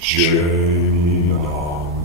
Number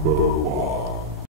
one.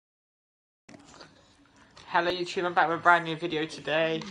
Hello YouTube, I'm back with a brand new video today.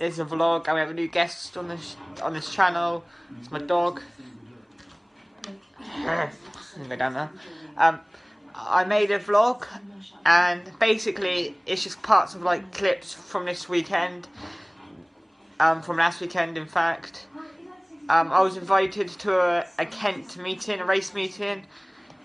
It's a vlog and we have a new guest on this on this channel. It's my dog. go down there. Um, I made a vlog and basically it's just parts of like clips from this weekend. Um, from last weekend in fact. Um, I was invited to a, a Kent meeting, a race meeting,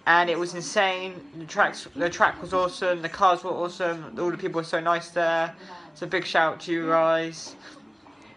and it was insane. The tracks, the track was awesome. The cars were awesome. All the people were so nice there. So big shout out to you guys.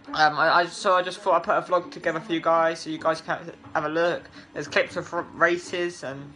Um, I, I so I just thought I'd put a vlog together for you guys, so you guys can have a look. There's clips of races and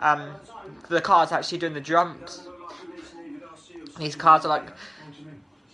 um, the cars actually doing the jumps. These cars are like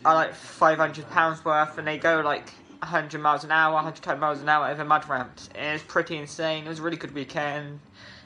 are like 500 pounds worth, and they go like 100 miles an hour, 110 miles an hour over mud ramps. It was pretty insane. It was a really good weekend.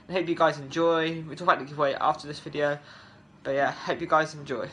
I hope you guys enjoy. We'll talk about the giveaway after this video. But yeah, hope you guys enjoy.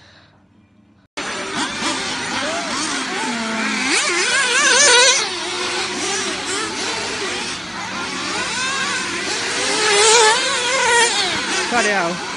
Bloody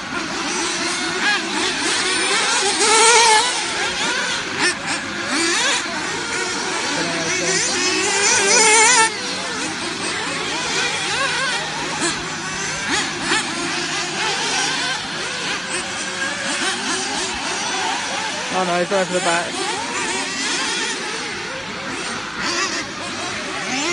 hell. Oh no, he's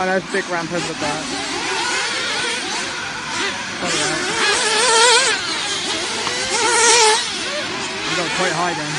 Oh, a big ramp over the back. Sorry, You got quite high then.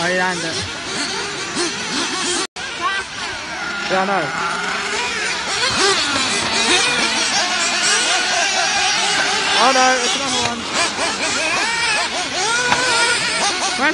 Oh, you landed it. Yeah, I know. Oh no, it's another one. Yeah,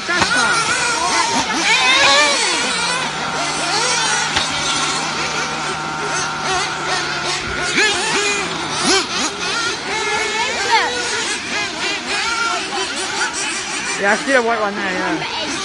I see a white one there, yeah.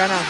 Go now.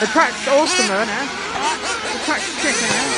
The track's awesome though, isn't? The track's kicking, eh?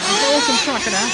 It's an awesome track, isn't it?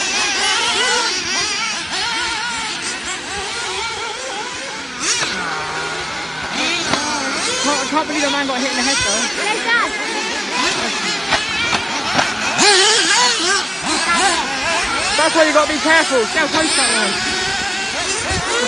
I can't believe the man got hit in the head though. That's why you got to be careful. See how close that was.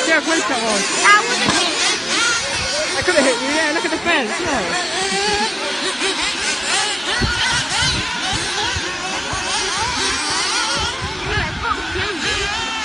See how close that was. That hit. I could have hit you, yeah. Look at the fence, yeah.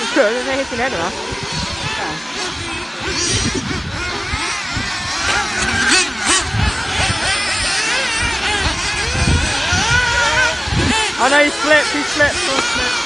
You could, they hit your head enough. Oh no, he slipped, he slipped, he slipped.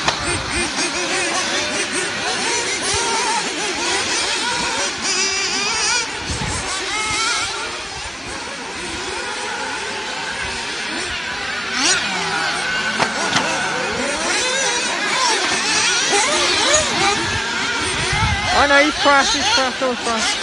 Oh no, he's crashed, he's crashed, all crashed.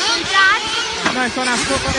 No, it's on our foot, but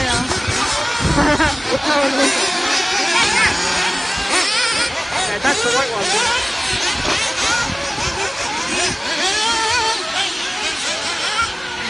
yeah. That's the right one.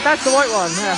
That's the white one, yeah.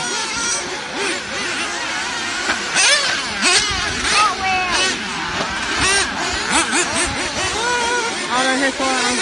Oh, no, here's one.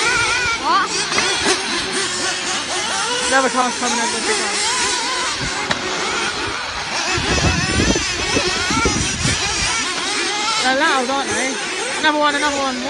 What? Another car's coming over the big one. They're loud, aren't they? Another one, another one. Woo.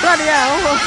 Bloody hell.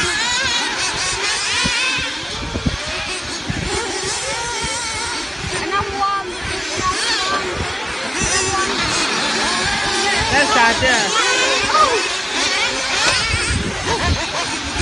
Yeah.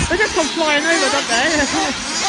They just come flying over, don't they?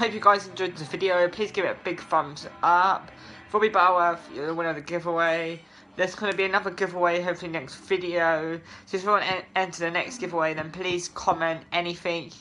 Hope you guys enjoyed the video. Please give it a big thumbs up. For me, Butterworth, you're the winner of the giveaway. There's going to be another giveaway, hopefully next video. So if you want to enter the next giveaway, then please comment anything.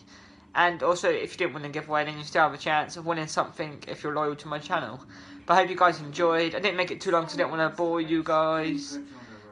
And also, if you didn't win the giveaway, then you still have a chance of winning something if you're loyal to my channel. But I hope you guys enjoyed. I didn't make it too long, so I didn't want to bore you guys.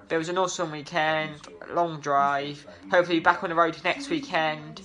But it was an awesome weekend, long drive. Hopefully, back on the road next weekend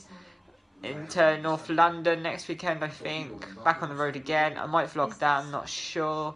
into North London next weekend, I think. Back on the road again. I might vlog that, I'm not sure.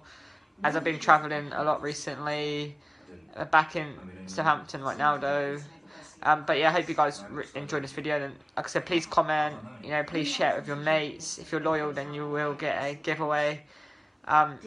As I've been travelling a lot recently. Uh, back in Southampton right now, though. Um, but yeah, I hope you guys enjoyed this video. And like I said, please comment. You know, please share it with your mates. If you're loyal, then you will get a giveaway. Um,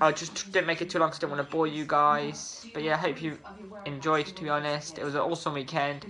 I just didn't make it too long because I didn't want to bore you guys. But yeah, I hope you enjoyed, to be honest. It was an awesome weekend.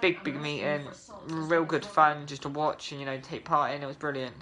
Big, big meeting. Real good fun just to watch and, you know, take part in. It was brilliant.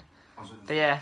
But yeah.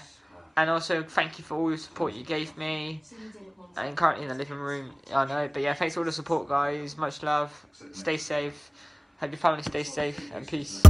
And also, thank you for all your support you gave me. I'm currently in the living room. I know. But yeah, thanks for all the support, guys. Much love. Stay safe. Hope your family stays safe. And peace.